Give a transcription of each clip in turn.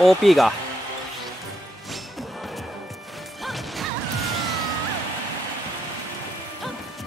OP が。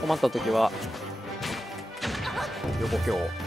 困った時は。横強。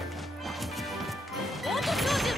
オー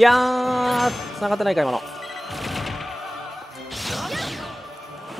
いいやー繋がってないか今の。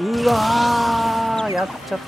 うわーやっちゃった。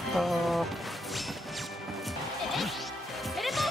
テレポー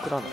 トくらない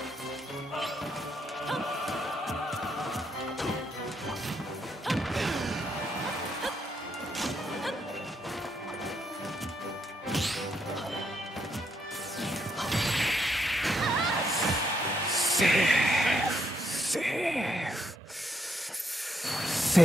セーフセーフセー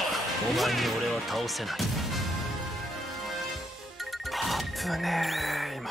フお前に俺は倒せない。危ねえ今。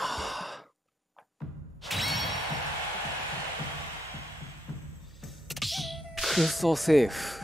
クソセーフ。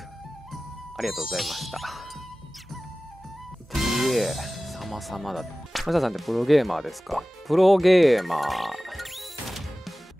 ありがとうございました。DA 様々だ。マサさんってプロゲーマーですか？プロゲーマー。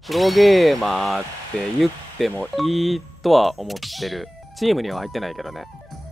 プロゲーマーって言ってもいいとは思ってる。チームには入ってないけどね。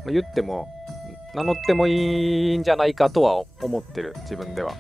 言っても名乗ってもいいんじゃないかとは思ってる。自分では。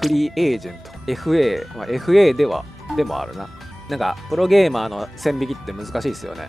フリーエージェント。FA、まあ、FA ではでもあるな。なんかプロゲーマーの線引きって難しいですよね。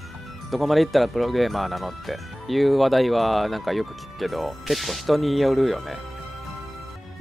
どこまでいったらプロゲーマーなのっていう話題はなんかよく聞くけど結構人によるよね。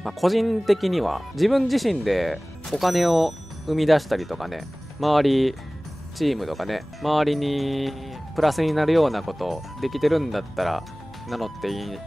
まあ個人的には自分自身でお金を生み出したりとかね周りチームとかね周りにプラスになるようなことできてるんだったら名乗っていい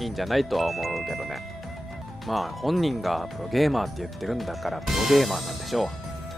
いいんじゃないとは思うけどね。まあ本人がプロゲーマーって言ってるんだからプロゲーマーなんでしょ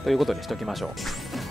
う。ということにしときましょう。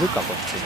来るかこっちに。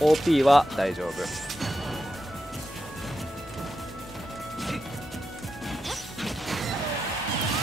OP は大丈夫。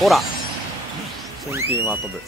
ほら。新品は飛ぶ。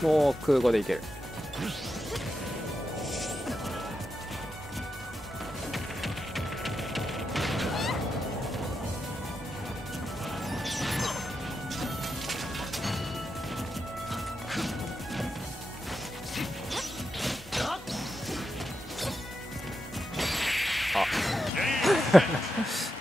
もう空語でいける。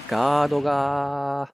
ガードが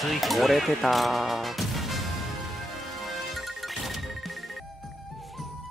追加折れてた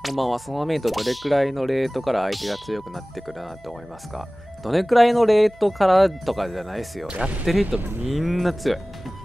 こんばんは、そのメイトどれくらいのレートから相手が強くなってくるなと思いますかどれくらいのレートからとかじゃないですよ。やってる人みんな強い。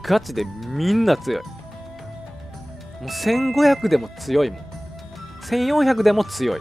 ガチでみんな強い。もう1500でも強いもん。1400でも強い。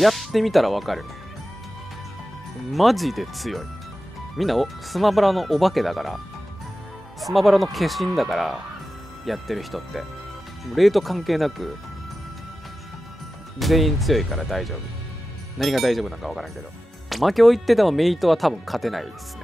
やってみたらわかる。ねマジで強い。みんなスマブラのお化けだから。スマブラの化身だから、やってる人って。レート関係なく、全員強いから大丈夫。何が大丈夫なのか分からんけど負けを言っててもメイトは多分勝てないですね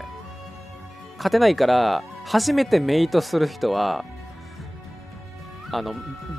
勝てないから初めてメイトする人はあの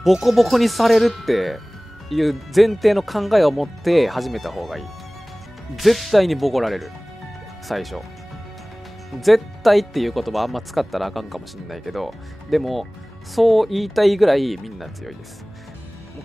ボコボコにされるっていう前提の考えを持って始めた方がいい絶対にボコられる。最初。絶対っていう言葉あんま使ったらあかんかもしれないけどでもそう言いたいぐらいみんな強いです。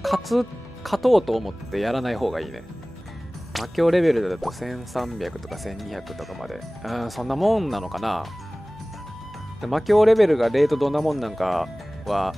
勝つ勝とうと思ってやらない方がいいね。魔境レベルだと1300とか1200とかまで。うんそんなもんなのかな。魔境レベルがレートどんなもんなんかは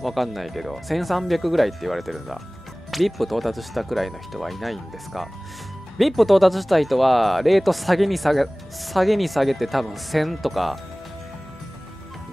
わかんないけど1300ぐらいって言われてるんだ。VIP 到達したくらいの人はいないんですか？VIP 到達した人はレート下げに下げ下げに下げて多分1000とか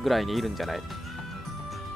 ぐらいにいるんじゃない？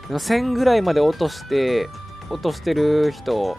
でも1000ぐらいまで落として落としてる人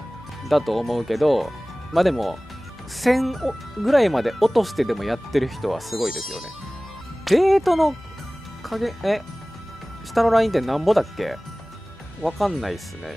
だと思うけどまあでも1000ぐらいまで落としてでもやってる人はすごいですよね。レートの影え下のラインってなんぼだっけ？わかんないっすね。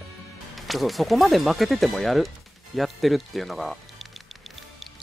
そうそうそこまで負けててもやるやってるっていうのが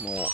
も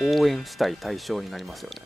う応援したい対象になりますよね。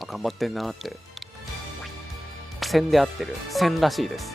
あ頑張ってんなって。線で合ってる。線らしいです。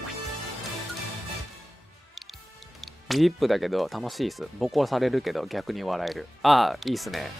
ミリップだけど楽しいっす。ボコされるけど逆に笑える。ああいいっすね。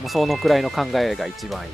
もうそのくらいの考えが一番いい。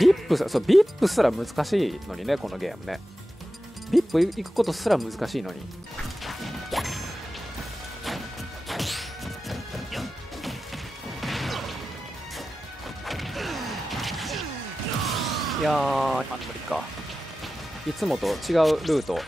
ビップさそうビップすら難しいのにねこのゲームね。ビップ行くことすら難しいのに。やー。あ無理か。いつもと違うルート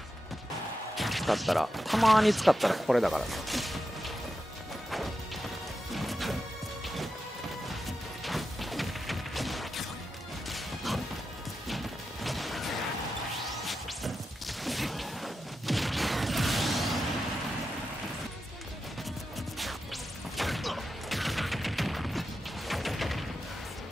使ったらたまに使ったらこれだからな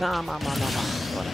ああまあまあまあまあ。しょうがない。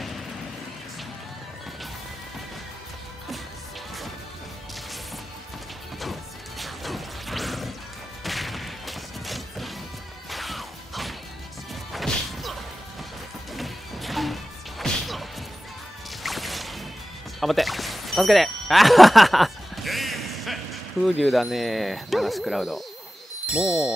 頑張って。助けて。あ 風流だね。流しクラウド。も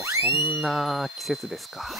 うそんな季節ですか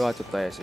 れはちょっと怪しい。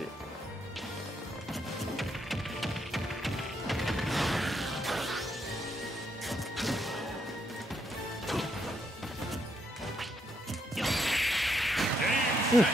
うん。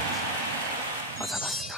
あざました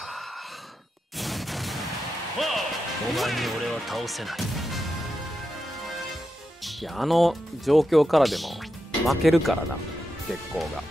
お前に俺は倒せない。いやあの状況からでも負けるからな月光が